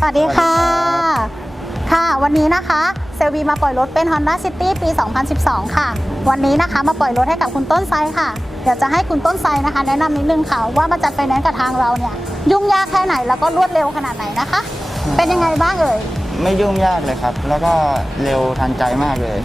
สวัสดีค่ะ ค่ะ วันนี้นะคะเซลวีมาปล่อยรถเป็น Honda City ปี 2012 ค่ะ วันนี้นะคะมาปล่อยรถให้กับคุณต้นไซค่ะ เดี๋ยวจะให้คุณต้นไซนะคะ แนะนำนิดนึงค่ะว่ามาจัดไฟแนนซ์กับทางเราเนี่ย ยุ่งยากแค่ไหนแล้วก็รวดเร็วขนาดไหนนะคะ เป็นยังไงบ้างเอ่ย ไม่ยุ่งยากเลยครับ แล้วก็เร็วทันใจมากเลย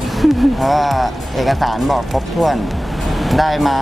เพราะว่าเอกสารบอกครบถ้วนได้มา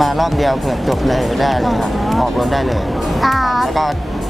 มารอบเดียวเผื่อจบเลยได้เลยครับอ๋อออกรถได้เลย อ่า แล้วก็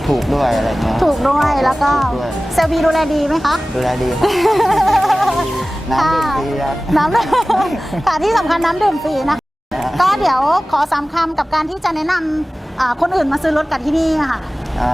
ถูกด้วยอะไรเงี้ย ถูกด้วยแล้วก็ถูกด้วย เซลวีดูแลดีไหมคะ ดูแลดีครับน้ำดื่มฟรีครับ น้ำ ค่ะที่สำคัญน้ำดื่มฟรีนะคะก็เดี๋ยวขอสามคำกับการที่จะแนะนำอ่าคนอื่นมาซื้อรถกับที่นี่ค่ะ อ่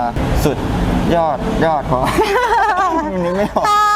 าสุดยอดยอดพอ นึกไม่ออก ค่ะ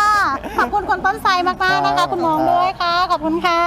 ขอบคุณคุณต้นไทรมากๆนะครัคะบคุณมองด้วยค่ะ ขอบคุณค่ะ